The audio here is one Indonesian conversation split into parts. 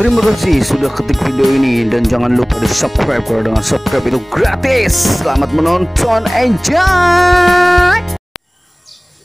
Terima kasih sudah ketik video ini dan jangan lupa di subscribe kalau dengan subscribe itu gratis. Selamat menonton, enjoy.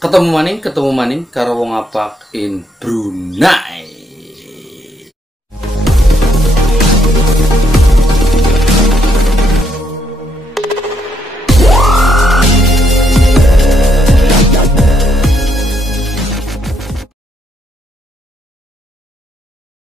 Ketemu maning, ketemu maning karo wong apak in Brunei.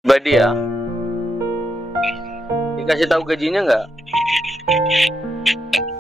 Badi ya. Dikasih tahu gajinya nggak?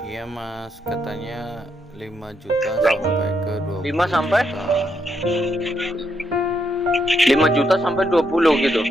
Iya mas, katanya 5 juta sampai ke 20 5 sampai? juta. 5 juta sampai 20 gitu.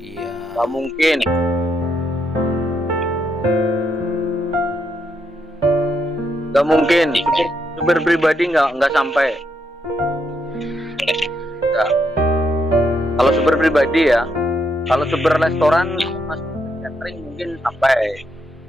Iya, Gak mungkin. Gak mungkin. Supir pribadi nggak nggak sampai. Nggak. Kalau supir pribadi ya, kalau supir restoran mungkin sampai.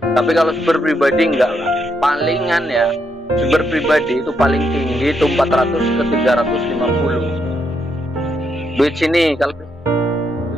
Tapi kalau supir pribadi enggak lah. Palingan ya, supir pribadi itu paling tinggi itu 400 ke 350. Duit sini kalau duit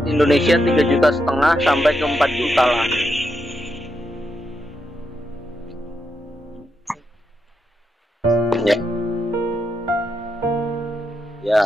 Indonesia 3 juta setengah sampai ke 4 juta lah. Ya. Ya.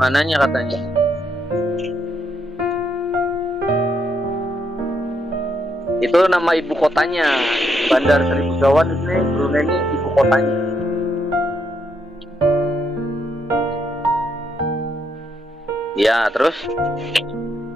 Mananya katanya? Itu nama ibu kotanya. Bandar Seribu Gawan ini Brunei ini ibu kotanya. Ya, terus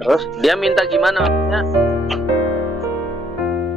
terus dia minta gimana maksudnya?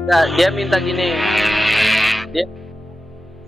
Ya, dia minta gini. Dia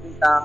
minta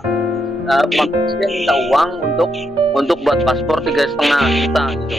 uh, maksudnya dia minta uang untuk untuk buat paspor tiga setengah juta gitu.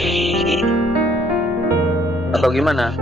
Atau gimana?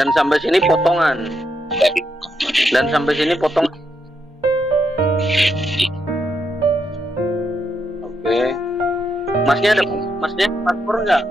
dan sampai sini potongan dan sampai sini potong masnya ada masnya paspor nggak?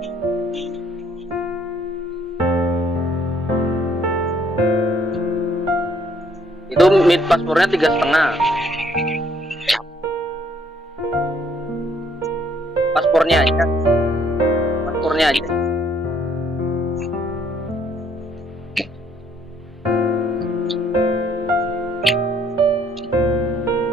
Itu mid paspornya tiga setengah. Paspornya aja. Paspornya aja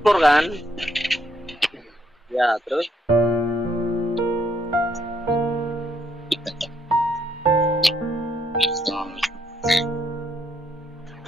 paspor kan? Ya terus?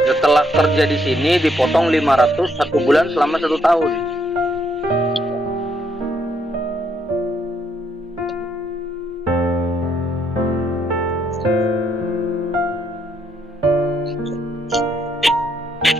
Setelah kerja di sini dipotong 500 satu bulan selama satu tahun.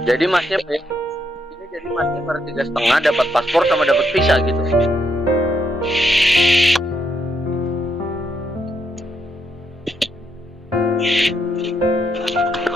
Jadi masnya jadi masnya baru tiga setengah dapat paspor sama dapat visa gitu.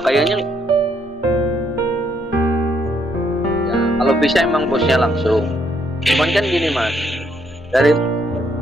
Kayaknya ya kalau bisa emang bosnya langsung. Cuman kan gini mas, dari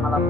malam.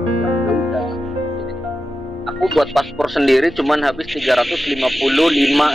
Aku buat paspor sendiri cuman habis 355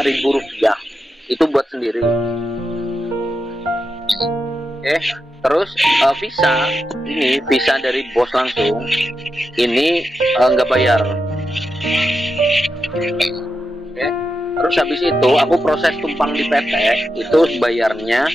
ribu rupiah itu buat sendiri. Oke, terus uh, visa. Ini visa dari bos langsung. Ini uh, nggak bayar. Oke, terus habis itu aku proses tumpang di PT itu bayarnya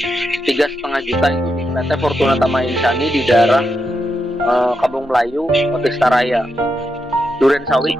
tiga setengah juta itu di PT Fortuna Tama Insani di daerah uh, Kampung Melayu, Otista Raya, Duren Sawit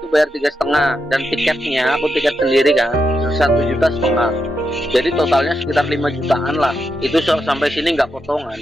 itu bayar tiga setengah. Dan tiketnya aku tiket sendiri kan satu juta setengah jadi totalnya sekitar 5 jutaan lah. Itu sampai sini nggak potongan.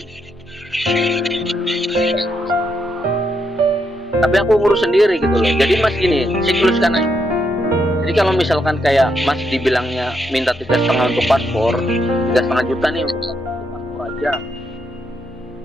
Tapi aku ngurus sendiri gitu loh. Jadi mas gini siklus kan jadi kalau misalkan kayak mas dibilangnya minta tiga setengah untuk paspor tiga setengah juta nih untuk paspor aja.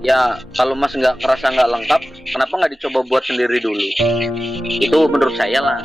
Ya kalau mas nggak kerasa nggak lengkap kenapa nggak dicoba buat sendiri dulu? Itu menurut saya lah.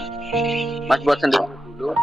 Mas buat sendiri dulu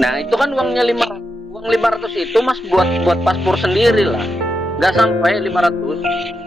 nah itu kan uangnya lima uang 500 itu mas buat buat paspor sendiri lah. Nggak sampai 500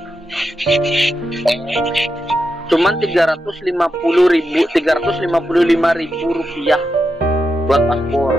cuman 350 ribu 355 ribu rupiah buat paspor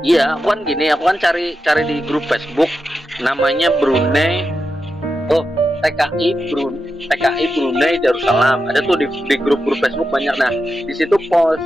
Iya, aku kan gini, aku kan cari cari di grup Facebook namanya Brunei. Oh, TKI Brunei, TKI Brunei Darussalam. Ada tuh di, di grup-grup Facebook banyak. Nah, di situ post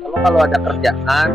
kalau kalau ada kerjaan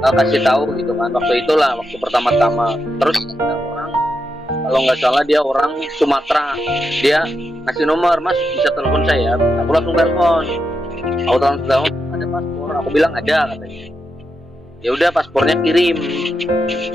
eh, kasih tahu gitu kan. Waktu itulah waktu pertama-tama. Terus ada orang kalau nggak salah dia orang Sumatera. Dia ngasih nomor, Mas. Bisa telepon saya. Aku langsung telepon. Aku telepon ada paspor. Aku bilang ada katanya. Ya udah paspornya kirim.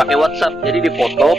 Pakai WhatsApp. Jadi difoto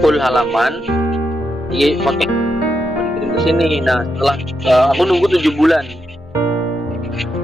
full halaman. Di foto. Dikirim ke sini. Nah setelah eh, aku nunggu tujuh bulan.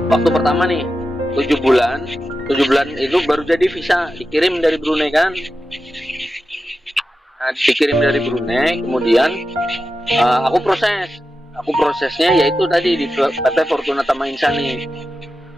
Waktu pertama nih tujuh bulan. Tujuh bulan itu baru jadi visa. Dikirim dari Brunei kan? Nah, dikirim dari Brunei. Kemudian eh, aku proses aku prosesnya yaitu tadi di PT Fortuna Tama Insani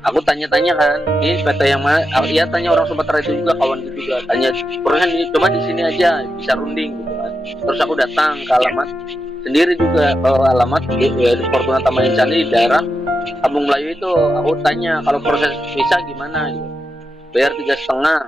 aku tanya-tanya kan ini PT yang mana? Iya tanya orang Sumatera itu juga kawan itu juga. Tanya prosesnya di, coba di sini aja bisa runding gitu kan. Terus aku datang ke alamat sendiri juga bawa alamat di, di Fortuna Taman Insani di daerah Kampung Melayu itu. Aku tanya kalau proses visa gimana? Gitu. Bayar tiga setengah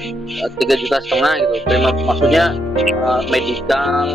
eh, tiga juta setengah gitu. Terima maksudnya eh, medical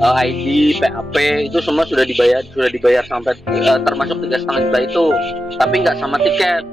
eh, ID, PAP itu semua sudah dibayar sudah dibayar sampai eh, termasuk tiga setengah juta itu. Tapi nggak sama tiket.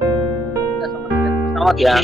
Nggak sama tiket pesawat ya.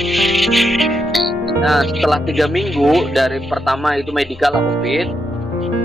Nah setelah tiga minggu dari pertama itu medical fit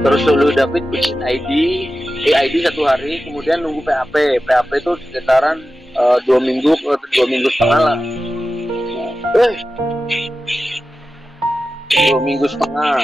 terus dulu David bikin ID ID satu hari kemudian nunggu PAP PAP itu sekitaran eh, dua minggu eh, dua minggu setengah lah. Eh. Dua minggu setengah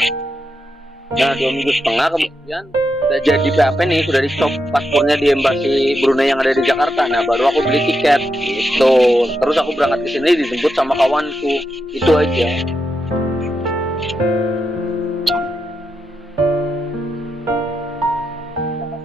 nah dua minggu setengah kemudian udah jadi PAP nih sudah di stop paspornya di embasi Brunei yang ada di Jakarta. Nah baru aku beli tiket gitu. Terus aku berangkat ke sini dijemput sama kawanku. Itu aja.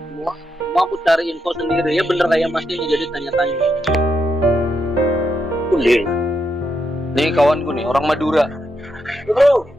Semua semua aku cari info sendiri ya bener kayak mas ini jadi tanya-tanya. Kulit. nih kawanku nih orang Madura. Bro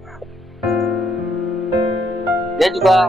dia juga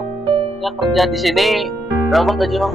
dia kerja di sini. Berapa gaji bang?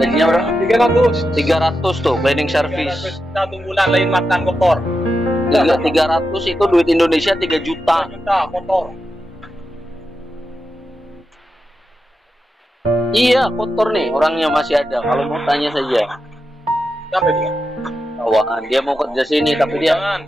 Gajinya berapa? 300 300 tuh cleaning service. Satu bulan lain makan kotor. Tiga- 300 itu duit Indonesia 3 juta. Juta kotor. Iya kotor nih orangnya masih ada. Kalau mau tanya saja. Siapa dia kawan dia mau kerja sini tapi dia jangan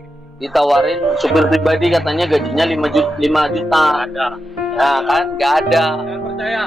ditawarin supir pribadi katanya gajinya 5 juta 5 juta. Ada. Nah kan? Nggak ada. Jangan percaya.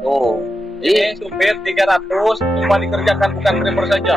Oh ini supir 300 cuma dikerjakan bukan driver saja.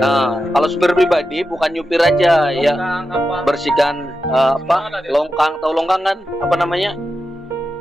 Nah kalau supir pribadi bukan nyupir aja ya. Longgang, apa? Bersihkan eh, apa? longkang. Tahu longkang kan? Apa namanya?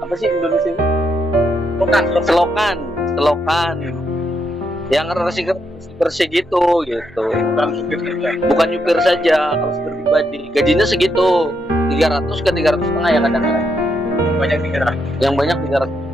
Apa sih Indonesia bukan selokan. Selokan yang bersih bersih gitu gitu. Bukan supir saja bukan nyupir saja kalau supir pribadi gajinya segitu 300 ke 300 setengah ya kadang-kadang. Banyak 300 yang banyak 300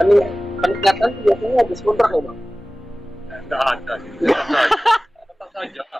Pen peningkatan tuh biasanya habis kontrak ya bang? Enggak ada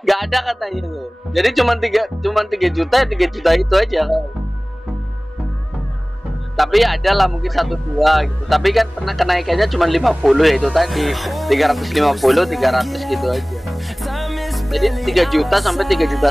nggak ada. Katanya tuh jadi cuma tiga cuma tiga juta tiga juta itu aja tapi ada lah mungkin satu dua gitu. Tapi kan pernah kenaikannya cuma 50 ya itu tadi. 350 300 gitu aja. Jadi 3 juta sampai 3 juta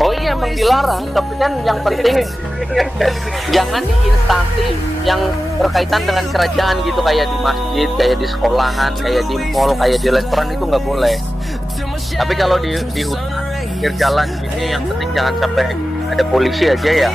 Oh iya emang dilarang, tapi kan yang penting jangan di instansi yang berkaitan dengan kerajaan gitu kayak di masjid, kayak di sekolahan, kayak di mall, kayak di restoran itu nggak boleh. Tapi kalau di di hutan, jalan ini yang penting jangan sampai ada polisi aja ya.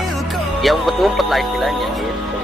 Ya umpet-umpet lah istilahnya gitu.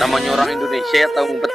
Namanya orang Indonesia atau umpet.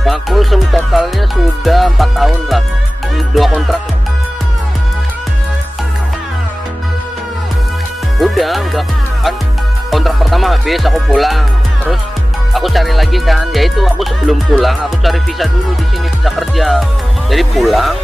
Aku sem totalnya sudah empat tahun lah, dua kontrak. Udah, udah kan kontrak pertama habis, aku pulang, terus aku cari lagi kan, yaitu aku sebelum pulang aku cari visa dulu di sini visa kerja. Jadi pulang,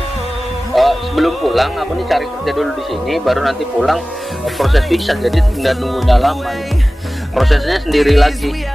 eh, sebelum pulang aku nih cari kerja dulu di sini, baru nanti pulang eh, proses visa. Jadi tinggal nunggu lama. Prosesnya sendiri lagi,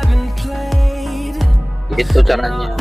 itu caranya.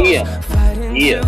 Wanna miss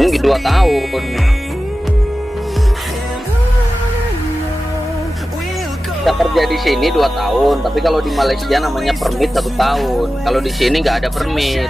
Mungkin dua tahun. Kita kerja di sini dua tahun, tapi kalau di Malaysia namanya permit satu tahun. Kalau di sini nggak ada permit,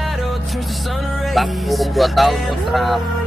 langsung dua tahun kontrak.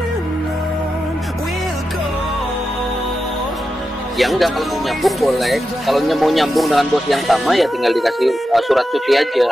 Ya enggak kalau mau nyambung boleh. Kalau mau nyambung dengan bos yang sama ya tinggal dikasih uh, surat cuti aja.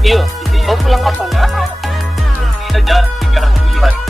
Iya. Oh pulang kapan? Bulan.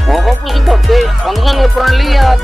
Oh kok pusing kote? Pantesan nggak pernah lihat.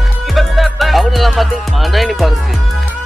Aku dalam hati mana ini baru sih?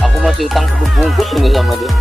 Aku masih utang bungkus ini sama dia.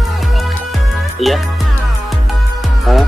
Iya. Hah?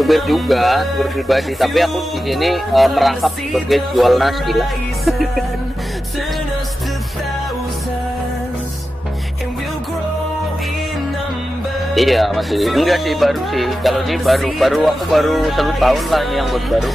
Supir juga, supir pribadi. Tapi aku di sini eh, merangkap sebagai jual nasi lah. Iya masih enggak sih baru sih. Kalau ini baru baru aku baru satu tahun lah ini yang buat baru.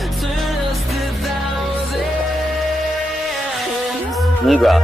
Enggak.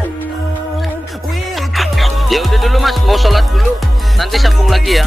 Ya udah dulu mas, mau sholat dulu. Nanti sambung lagi ya.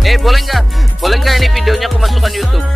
Eh boleh nggak? Boleh nggak ini videonya aku masukkan YouTube?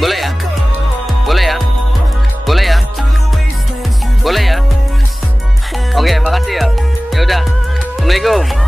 Boleh ya? Boleh ya? Boleh ya? Boleh ya? Oke, makasih ya. Ya udah. Assalamualaikum.